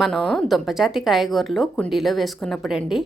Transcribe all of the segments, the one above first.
మనం దుంపజాతి కాయగూరలు కుండీలో వేసుకున్నప్పుడండి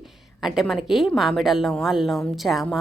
అంటే మనకి మామిడి అల్లం అల్లం చామ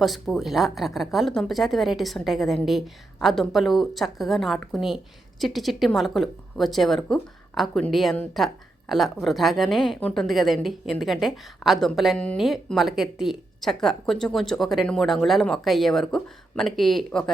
పసుపు ఇలా రకరకాల దుంపజాతి వెరైటీస్ ఉంటాయి కదండి. ఆ దుంపలు చక్కగా నాటుకుని చిట్టి చిట్టి మొలకలు వచ్చే వరకు ఆ కుండీ అంతా అలా వృధాగానే ఉంటుంది కదండి. ఎందుకంటే ఆ దుంపలన్నీ మొలకెత్తి చక్క కొంచెం కొంచెం ఒక రెండు మూడు అంగుళాల మొక్క అయ్యే వరకు మనకి ఒక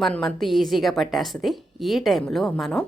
వన్ మంత్ ఈజీగా పట్టేస్తుంది. ఈ టైంలో మనం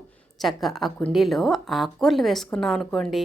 చక్క ఆ కుండీలో ఆకుకూరలు వేసుకున్నాం అనుకోండి.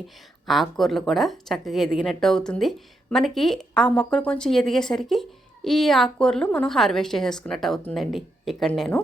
ఆకుకూరలు కూడా చక్కగా ఎదిగినట్టు అవుతుంది. మనకి ఆ మొక్కలు కొంచెం ఎదిగేసరికి ఈ ఆకుకూరలు మనం హార్వెస్ట్ చేసేసుకున్నట్టు అవుతుందండి. ఇక్కడ నేను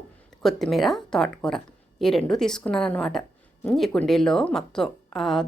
కొత్తిమీర తోటకూర ఈ రెండు తీసుకున్నాను అనమాట ఈ కుండీల్లో మొత్తం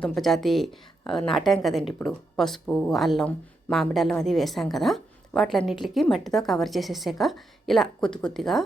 దుంపజాతి నాటాం కదండి ఇప్పుడు. పసుపు అల్లం మామిడి అల్లం అది వేసాం కదా. వాటిలన్నిటికీ మట్టితో కవర్ చేసేసాక ఇలా కొద్ది కొద్దిగా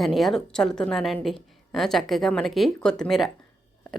ధనియాలు చల్లుతున్నానండి. చక్కగా మనకి కొత్తిమీర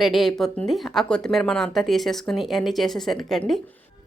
రెడీ అయిపోతుంది. ఆ కొత్తిమీర మనం అంతా తీసేసుకుని అన్నీ చేసేసరికండి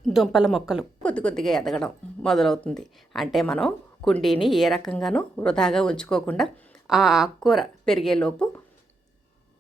దుంపల మొక్కలు కొద్ది కొద్దిగా ఎదగడం మొదలవుతుంది. అంటే మనం కుండీని ఏ రకంగానూ వృధాగా ఉంచుకోకుండా ఆ ఆకుకూర పెరిగేలోపు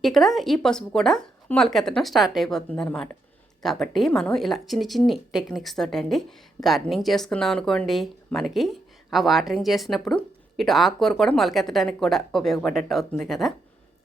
ఇక్కడ ఈ పసుపు కూడా మొలకెత్తడం స్టార్ట్ అయిపోతుంది అనమాట కాబట్టి మనం ఇలా చిన్ని చిన్ని టెక్నిక్స్ తోటండి గార్డెనింగ్ చేసుకున్నాం అనుకోండి మనకి ఆ వాటరింగ్ చేసినప్పుడు ఇటు ఆకుకూర కూడా మొలకెత్తడానికి కూడా ఉపయోగపడ్డట్టు అవుతుంది కదా.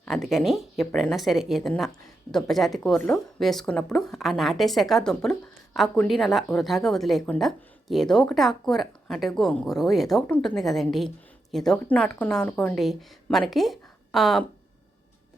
అందుకని ఎప్పుడైనా సరే ఏదన్నా దుంపజాతి కూరలు వేసుకున్నప్పుడు ఆ నాటేశాక దుంపలు ఆ కుండీని అలా వృధాగా వదిలేయకుండా ఏదో ఒకటి ఆకుకూర అంటే గోంగూర ఏదో ఒకటి ఉంటుంది కదండి. ఏదో ఒకటి నాటుకున్నాం అనుకోండి మనకి ఆ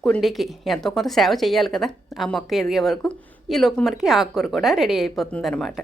కుండీకి ఎంతో కొంత సేవ చేయాలి కదా ఆ మొక్క ఎదిగే వరకు ఈ లోపు మనకి ఆకుకూర కూడా రెడీ అయిపోతుంది అనమాట